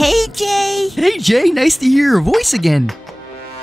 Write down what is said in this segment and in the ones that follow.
Hey, Jay. Hey Jay, nice to hear your voice again.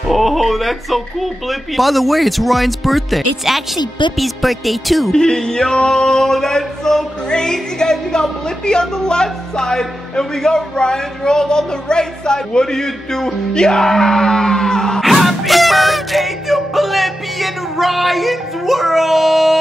Oh, that's so cool, Blippi. By the way, it's Ryan's birthday. It's actually Blippi's birthday, too. Yo, that's so crazy, guys. We got Blippi on the left side, and we got Ryan's World on the right side. What do you do? Yeah! Happy birthday to Blippi and Ryan's World!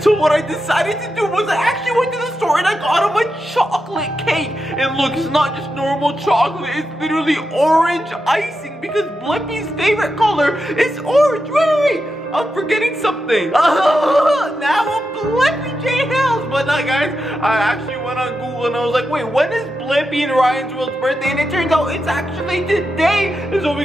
So what I decided to do was I actually went to the store and I got him a chocolate cake. And look, it's not just normal chocolate, it's literally orange icing because Blippi's favorite color is orange. Wait, wait, wait. I'm forgetting something. Uh, now I'm Blippi J Hills. But no, guys, I actually went on Google and I was like, wait, when is Blippi and Ryan's World's birthday? And it turns out it's actually today. And so we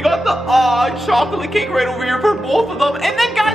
got the uh, chocolate cake right over here for both of them. And then, guys,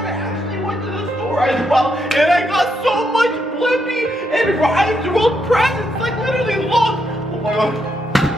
as well. And I got so much Blippi and Ryan's World presents. Like, literally, look. Oh my god.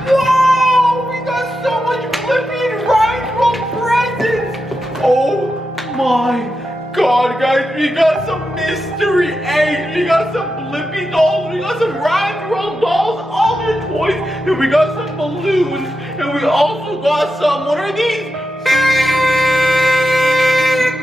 Whoa! We got so much Blippi and Ryan's World presents. Oh my god, guys, we got some mystery eggs, we got some Blippi dolls, we got some Ryan's World dolls, all their toys, and we got some balloons, and we also got some, what are these?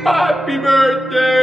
Happy birthday!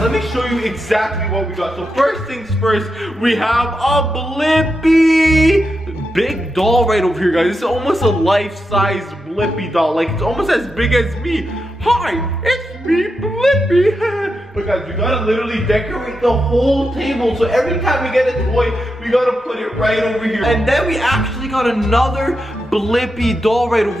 Let me show you exactly what we got. So first things first, we have a Blippi big doll right over here, guys. It's almost a life-size Blippi doll. Like, it's almost as big as me. Hi, it's me, Blippi. but guys, we gotta literally decorate the whole table. So every time we get a toy, we gotta put it right over here. And then we actually got another Blippi doll right over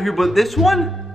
here. But this one,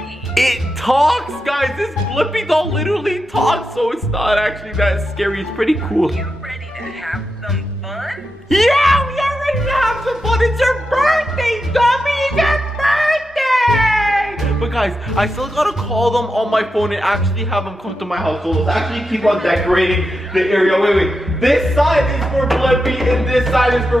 it talks, guys. This Blippi doll literally talks, so it's not actually that scary. It's pretty cool. You ready to have some fun? Yeah, we are ready to have some fun. It's your birthday, dummy. It's your birthday. But guys, I still gotta call them on my phone and actually have them come to my house. So let's actually keep on decorating the area. Wait, wait. This side is for Blippi and this side is for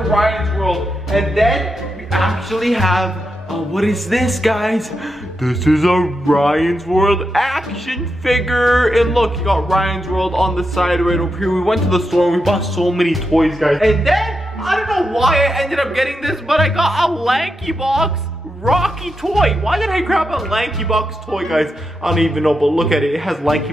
Ryan's World. And then we actually have, uh, what is this, guys? This is a Ryan's World action figure. And look, you got Ryan's World on the side right over here. We went to the store and we bought so many toys, guys. And then, I don't know why I ended up getting this, but I got a Lanky Box Rocky toy. Why did I grab a Lanky Box toy, guys? I don't even know, but look at it. It has Lanky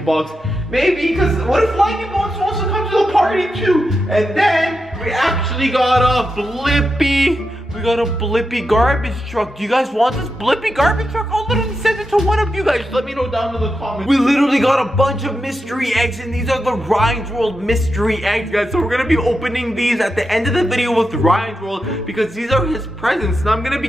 Box. Maybe, because what if Lanky Box wants to come to the party too? And then, we actually got a Blippi. We got a Blippi garbage truck. Do you guys want this Blippi garbage truck? I'll literally send it to one of you guys. Let me know down in the comments. We literally got a bunch of mystery eggs, and these are the Ryan's World mystery eggs, guys. So we're gonna be opening these at the end of the video with Ryan's World because these are his presents, and I'm gonna be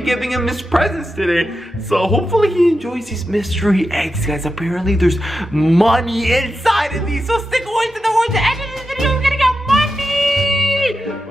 giving him his presents today. So hopefully he enjoys these mystery eggs, guys. Apparently there's money inside of these, so stick away to the the end of this video. We're gonna get money.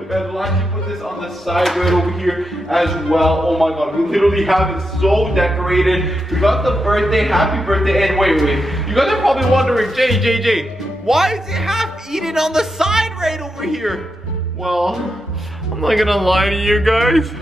Guys, we'll actually put the side right over here as well. Oh my god, we literally have it so decorated. We got the birthday, happy birthday, and wait, wait. You guys are probably wondering, Jay, Jay, Jay, why is it half eaten on the side right over here? Well, I'm not gonna lie to you guys.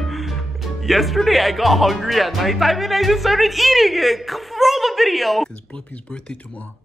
Yesterday I got hungry at nighttime and I just started eating it. Roll the video. It's Blippi's birthday tomorrow.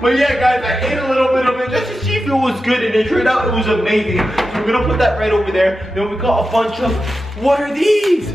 But yeah, guys, I ate a little bit of it just to see if it was good, and it turned out it was amazing. So we're gonna put that right over there. Then we got a bunch of, what are these?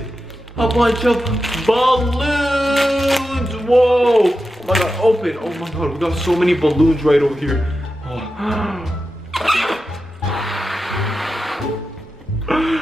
A bunch of balloons. Whoa. Oh my god, open. Oh my god, we got so many balloons right over here. Oh.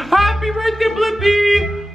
Happy birthday, Blippi!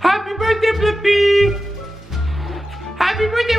Happy birthday, Blippi! Happy birthday!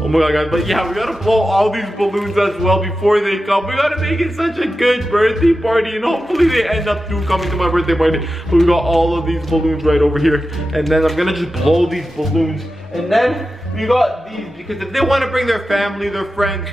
Oh my god, guys, but yeah, we gotta blow all these balloons as well before they come. We gotta make it such a good birthday party, and hopefully they end up too coming to my birthday party. But we got all of these balloons right over here. And then I'm gonna just blow these balloons. And then we got these, because if they wanna bring their family, their friends,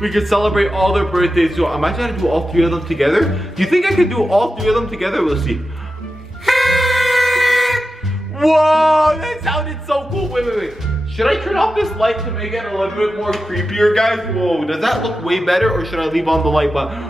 we could celebrate all their birthdays. So I'm actually gonna do all three of them together. Do you think I could do all three of them together? We'll see. Whoa, that sounded so cool. Wait, wait, wait. Should I turn off this light to make it a little bit more creepier, guys? Whoa, does that look way better or should I leave on the light button?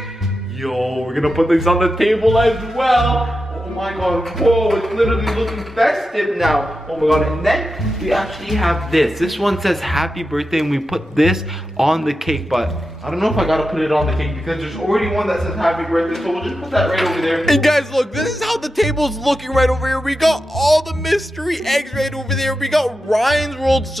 Yo, we're gonna put this on the table as well. Oh my god, whoa, it's literally looking festive now. Oh my god, and then we actually have this. This one says happy birthday and we put this on the cake, but I don't know if I gotta put it on the cake because there's already one that says happy birthday, so we'll just put that right over there. And guys, look, this is table's looking right over here. We got all the mystery eggs right over there. We got Ryan's World's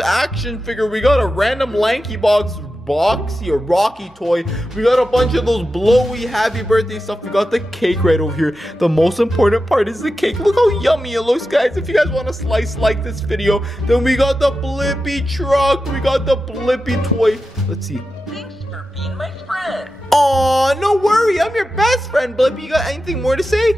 action figure. We got a random Lanky box boxy or rocky toy we got a bunch of those blowy happy birthday stuff we got the cake right over here the most important part is the cake look how yummy it looks guys if you guys want to slice like this video then we got the blippi truck we got the blippi toy let's see Thanks for being my friend. Oh, no worry. I'm your best friend, Blippi. You got anything more to say?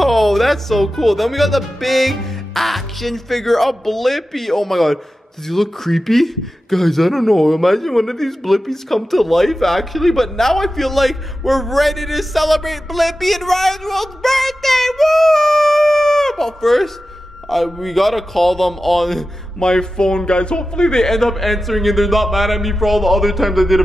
Oh, that's so cool. Then we got the big action figure of Blippi. Oh my god. Does he look creepy? Guys, I don't know. Imagine one of these Blippies come to life, actually. But now I feel like we're ready to celebrate Blippi and Ryan's World's birthday. Woo! But first, I, we gotta call them on my phone, guys. Hopefully they end up answering and they're not mad at me for all the other times I did a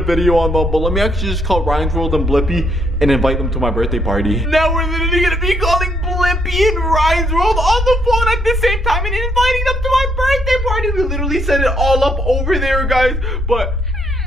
video on them. But let me actually just call Ryan's World and Blippi and invite them to my birthday party. Now we're literally gonna be calling Blippi and Ryan's World on the phone at the same time and inviting them to my birthday party. We literally set it all up over there, guys. But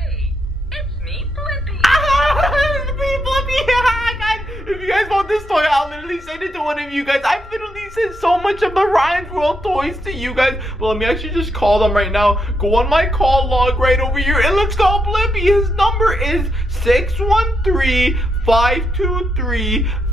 Hey, it's me, Blippi. it's me, Blippi. guys, if you guys want this toy, I'll literally send it to one of you guys. I've literally sent so much of the Ryan's World toys to you guys. But let me actually just call them right now. Go on my call log right over here and let's call Blippi. His number is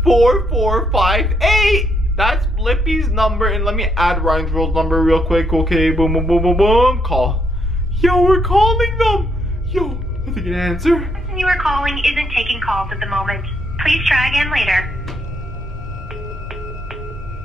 613-523-4458. That's Blippi's number. And let me add Ryan's World number real quick. Okay, boom, boom, boom, boom, boom. Call. Yo, we're calling them. Yo, I think an answer. person you are calling isn't taking calls at the moment. Please try again later.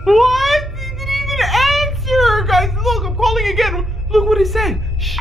What? He didn't even answer! Guys, look, I'm calling again. Look what it said. Shh.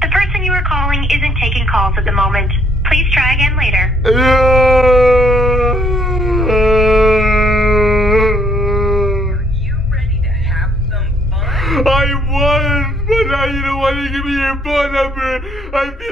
The person you are calling isn't taking calls at the moment. Please try again later. Are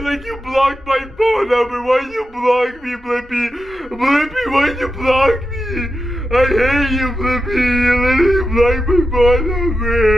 like you blocked my phone number. Why you block me, Blippi? Blippi, why'd you block me? I hate you, Blippi. You literally blocked my phone number.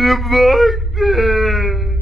You blocked it.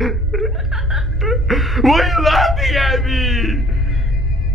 Why are you laughing at me?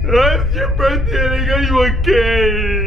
It's your birthday and I got you a cake.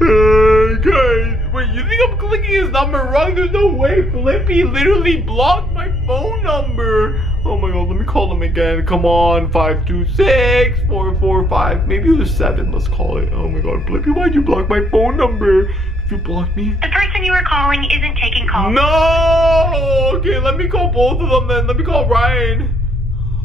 Uh, guys, wait, you think I'm clicking his number wrong? There's no way. Blippi literally blocked phone number. Oh my god, let me call them again. Come on, 526-445. Maybe it was 7. Let's call it. Oh my god, Blippi, why'd you block my phone number? If you blocked me. The person you are calling isn't taking calls. No! Okay, let me call both of them then. Let me call Ryan.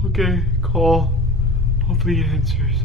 Okay, call. Hopefully he answers.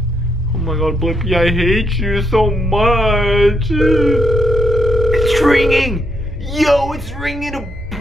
Oh my god, Blippi, I hate you so much. It's ringing! Yo, it's ringing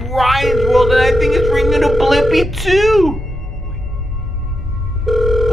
to Brian's world, and I think it's ringing to Blippi too!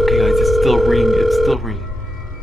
Okay, guys, it's still ringing. It's still ringing.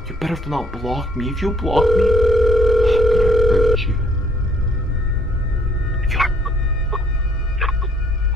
You better not block me. If you block me, I'm gonna hurt you.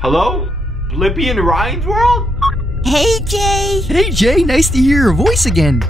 Hello? Blippi and Ryan's world? Hey, Jay. Hey Jay, nice to hear your voice again.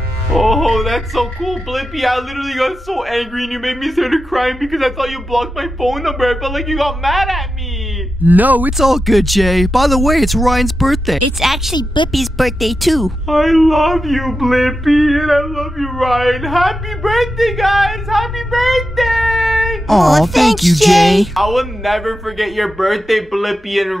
Oh, that's so cool, Blippi. I literally got so angry and you made me start crying because I thought you blocked my phone number. I felt like you got mad at me. No, it's all good, Jay. By the way, it's Ryan's birthday. It's actually Blippi's birthday, too. I love you, Blippi, and I love you, Ryan. Happy birthday, guys! Happy birthday! Aw, Aw, thank you, Jay. Jay. I will never forget your birthday, Blippi and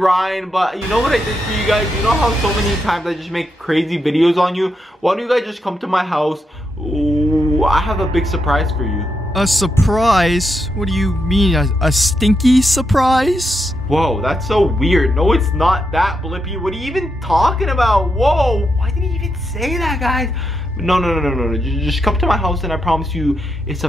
Ryan. But you know what I did for you guys? You know how so many times I just make crazy videos on you? Why don't you guys just come to my house? Ooh, I have a big surprise for you. A surprise? What do you mean, a, a stinky surprise? Whoa, that's so weird. No, it's not that, Blippi. What are you even talking about? Whoa, why did he even say that, guys? No, no, no, no, no, no. Just come to my house and I promise you it's a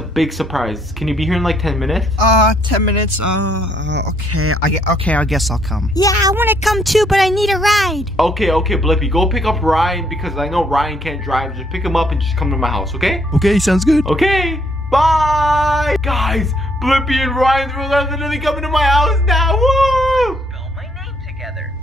big surprise. Can you be here in like 10 minutes? Uh, 10 minutes, uh, uh okay, I, okay, I guess I'll come. Yeah, I want to come too, but I need a ride. Okay, okay, Blippi. Go pick up Ryan because I know Ryan can't drive. Just pick him up and just come to my house, okay? Okay, sounds good. Okay, bye! Guys, Blippi and Ryan's World are literally coming to my house now. Woo! Spell my name together.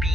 B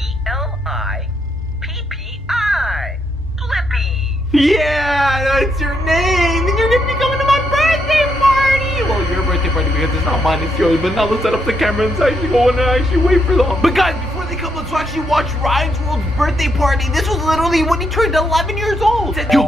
Yeah, that's your name. And you're gonna be coming to my birthday party. Well, your birthday party because it's not mine, it's yours. But now let's set up the camera and actually go and actually wait for them. But guys, before they come, let's actually watch Ryan's World's birthday party. This was literally when he turned 11 years old. Yo,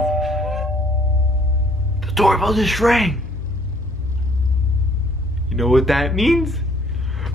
the doorbell just rang. You know what that means?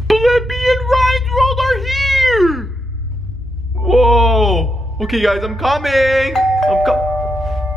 Blippi and Ryan's World are here. Whoa. Okay, guys, I'm coming. I'm co-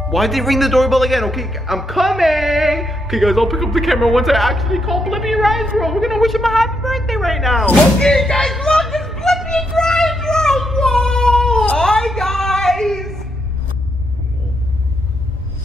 Why'd they ring the doorbell again? Okay, I'm coming. Okay, guys, I'll pick up the camera once I actually call Blippi World. We're gonna wish him a happy birthday right now. Okay, guys, look, it's Blippi and Ryan's World. Whoa! Hi, guys.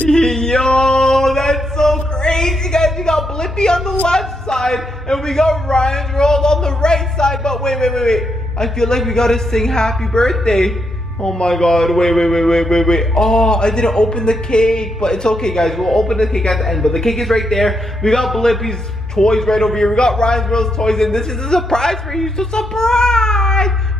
Yo, that's so crazy, guys. We got Blippi on the left side, and we got Ryan's World on the right side. But wait, wait, wait, wait. I feel like we gotta sing happy birthday. Oh my god, wait, wait, wait, wait, wait, wait. Oh, I didn't open the cake, but it's okay, guys. We'll open the cake at the end, but the cake is right there. We got Blippi's toys right over here. We got Ryan's World's toys, and this is a surprise for you. So surprise!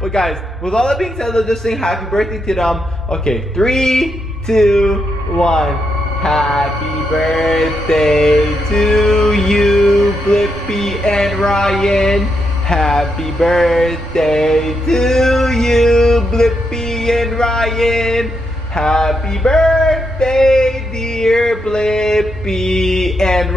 But guys, with all that being said, let's just sing happy birthday to them. Okay, three, two, one. Happy birthday to you, Blippi and Ryan. Happy birthday to you, Blippi and Ryan. Happy birthday, dear Blippi and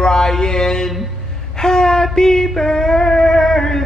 Ryan. Happy birthday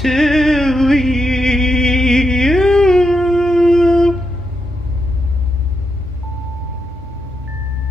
to you.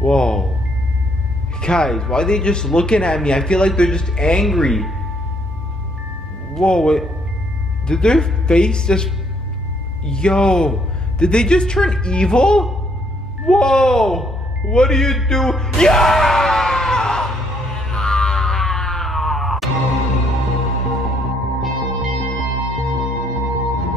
Whoa. Guys, why are they just looking at me? I feel like they're just angry. Whoa. Did their face just. Yo. Did they just turn evil? Whoa. What do you do? Yeah!